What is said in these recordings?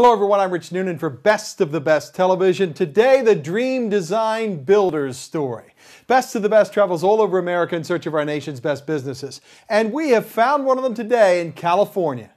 Hello, everyone. I'm Rich Noonan for Best of the Best Television. Today, the Dream Design Builders story. Best of the Best travels all over America in search of our nation's best businesses. And we have found one of them today in California.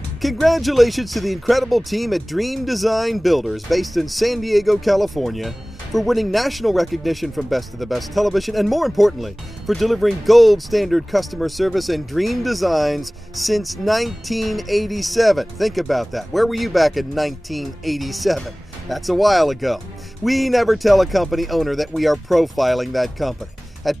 Congratulations to the incredible team at Dream Design Builders based in San Diego, California for winning national recognition from Best of the Best Television, and more importantly, for delivering gold standard customer service and dream designs since 1987. Think about that. Where were you back in 1987? That's a while ago. We never tell a company owner that we are profiling that company. At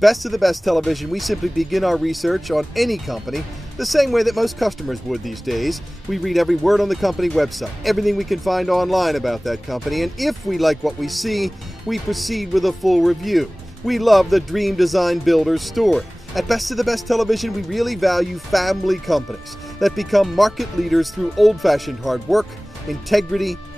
Best of the Best Television, we simply begin our research on any company the same way that most customers would these days. We read every word on the company website, everything we can find online about that company, and if we like what we see, we proceed with a full review. We love the Dream Design Builders story. At Best of the Best Television, we really value family companies that become market leaders through old fashioned hard work, integrity,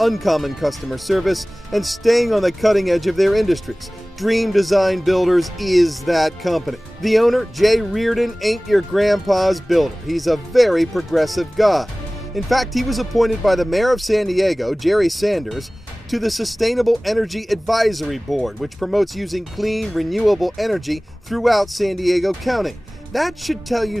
uncommon customer service, and staying on the cutting edge of their industries. Dream Design Builders is that company. The owner, Jay Riordan, ain't your grandpa's builder. He's a very progressive guy. In fact, he was appointed by the mayor of San Diego, Jerry Sanders, to the Sustainable Energy Advisory Board, which promotes using clean, renewable energy throughout San Diego County. That should tell you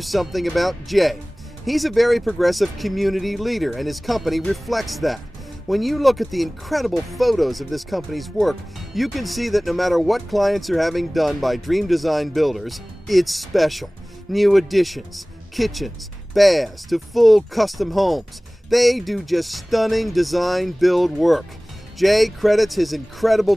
something about Jay. He's a very progressive community leader, and his company reflects that. When you look at the incredible photos of this company's work, you can see that no matter what clients are having done by Dream Design Builders, it's special. New additions, kitchens, baths to full custom homes. They do just stunning design build work. Jay credits his incredible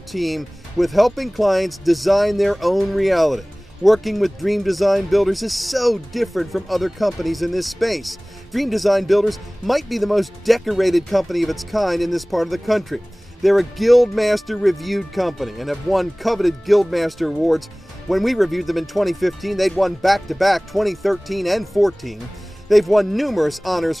team with helping clients design their own reality. Working with Dream Design Builders is so different from other companies in this space. Dream Design Builders might be the most decorated company of its kind in this part of the country. They're a Guildmaster reviewed company and have won coveted Guildmaster awards. When we reviewed them in 2015, they'd won back to back 2013 and 14. They've won numerous honors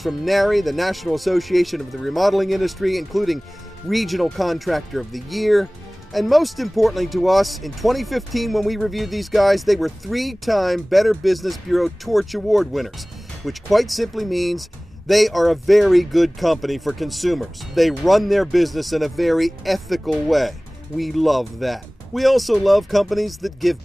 from NARI, the National Association of the Remodeling Industry, including Regional Contractor of the Year, and most importantly to us, in 2015, when we reviewed these guys, they were three time Better Business Bureau Torch Award winners, which quite simply means they are a very good company for consumers. They run their business in a very ethical way. We love that. We also love companies that give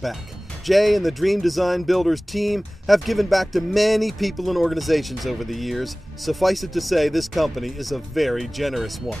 back. Jay and the Dream Design Builders team have given back to many people and organizations over the years. Suffice it to say, this company is a very generous one.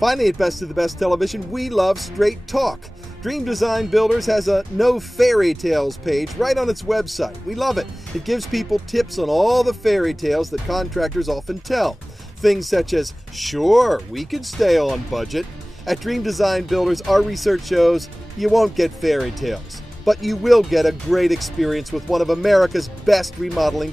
Finally, at Best of the Best Television, we love straight talk. Dream Design Builders has a no fairy tales page right on its website. We love it. It gives people tips on all the fairy tales that contractors often tell. Things such as, sure, we can stay on budget. At Dream Design Builders, our research shows you won't get fairy tales, but you will get a great experience with one of America's best remodeling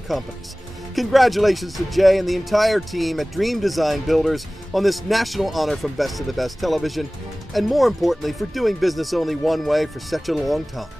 companies. Congratulations to Jay and the entire team at Dream Design Builders on this national honor from Best of the Best Television, and more importantly, for doing business only one way for such a long time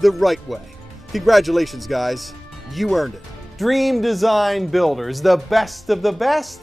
the right way. Congratulations, guys. You earned it. Dream Design Builders, the best of the best?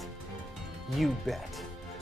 You bet.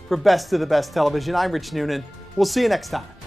For Best of the Best Television, I'm Rich Noonan. We'll see you next time.